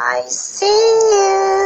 I see you.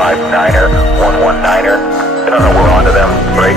159er, 119er. No, no, we're on to them. Break.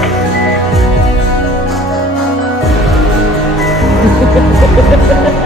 Ha ha ha ha ha!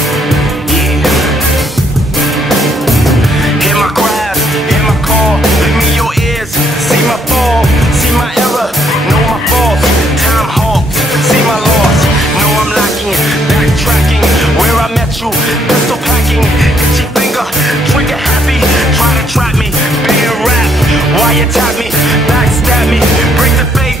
Tap me, backstab me, break the faith,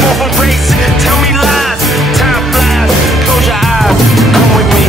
fall from grace. Tell me lies, time flies. Close your eyes, come with me.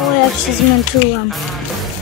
O, jak się zmęczyłam.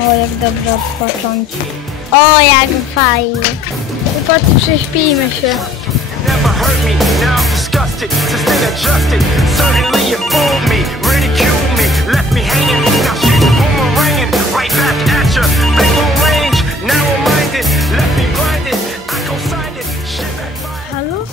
O, jak dobrze odpocząć. O, jak fajnie. Patrz, prześpijmy się. Never hurt me. Now I'm disgusted. Sustain adjusted. Certainly you fooled me. Ridiculed me. Left me hanging. Now shit boomeranging. Right back at. Big range. Minded. Left me blinded. I it. Shit. Halo?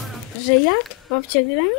Że jak? Babcia you.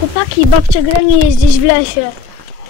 Chłopaki, babcia Grani jest gdzieś w lesie.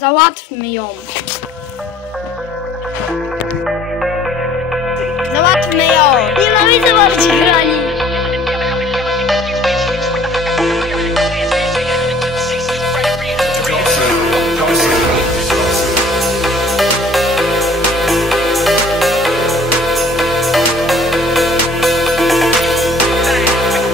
Załatwmy ją. heart.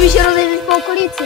Musimy się rozejrzeć po okolicy.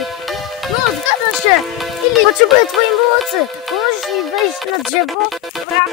No, zgadzam się. Ili... Potrzebuję twojej pomocy. Możesz mi wejść na drzewo? Dobra.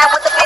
ride with the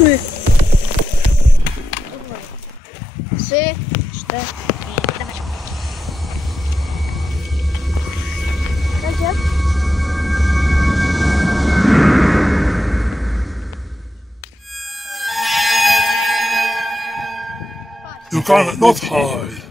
пошли. Все, что. Давай. Пойдем. You cannot hide.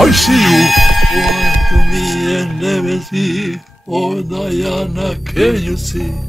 I see you. Want to be an enemy, oh Diana, can you see?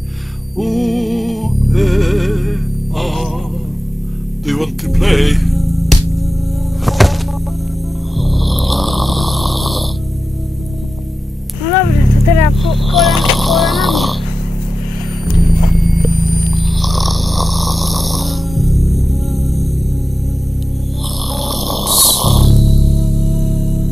Ooh, eh, ah. Do you want to play?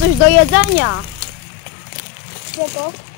Coś do jedzenia. Spoko.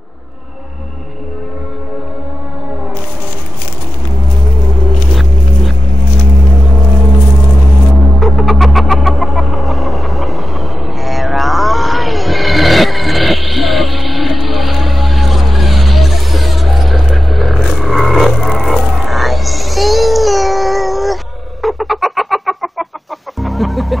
Стоп!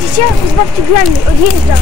Дитя з бабки Гранни odjeżdża.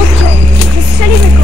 Odciął. Strzelimy go.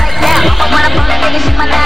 Right now, I wanna pull the biggest shit my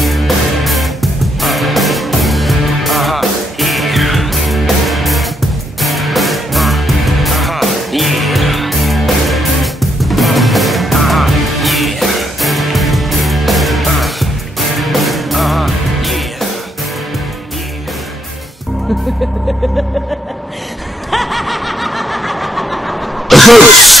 House.